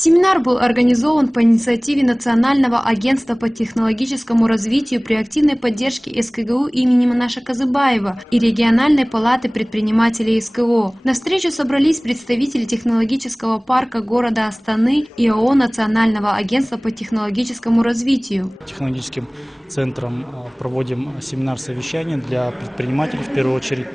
Семинар был организован по инициативе Национального агентства по технологическому развитию при активной поддержке СКГУ имени Манаша Казыбаева и региональной палаты предпринимателей СКО. На встречу собрались представители технологического парка города Астаны и ООО Национального агентства по технологическому развитию. Технологическим центром а, проводим семинар-совещание для предпринимателей в первую очередь.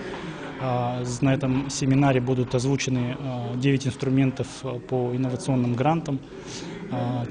А, на этом семинаре будут озвучены 9 а, инструментов а, по инновационным грантам.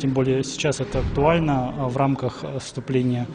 Тем более сейчас это актуально в рамках вступления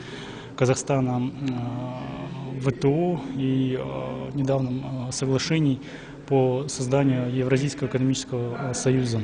Казахстана в ВТО и недавним соглашений по созданию Евразийского экономического союза.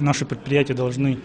Наши предприятия должны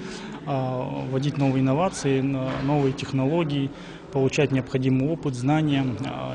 вводить новые инновации, новые технологии, получать необходимый опыт, знания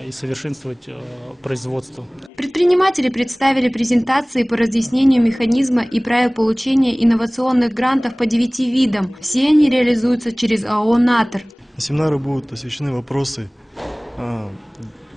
и совершенствовать производство. Предприниматели представили презентации по разъяснению механизма и правил получения инновационных грантов по девяти видам. Все они реализуются через АО «НАТР». Семинары будут посвящены вопросы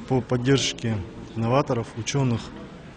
по поддержке новаторов, ученых,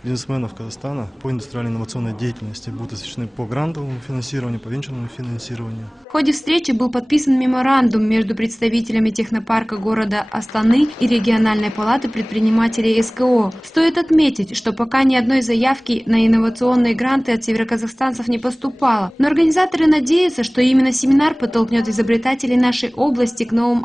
бизнесменов Казахстана по индустриально-инновационной деятельности будут освещены по грантовому финансированию, по венчурному финансированию. В ходе встречи был подписан меморандум между представителями технопарка города Астаны и региональной палаты предпринимателей СКО. Стоит отметить, что пока ни одной заявки на инновационные гранты от североказахстанцев не поступало, но организаторы надеются, что именно семинар подтолкнет изобретателей нашей области к новым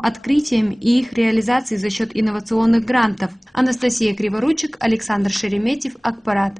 открытиям и их реализации за счет инновационных грантов. Анастасия Криворучек, Александр Шереметьев, Акпарат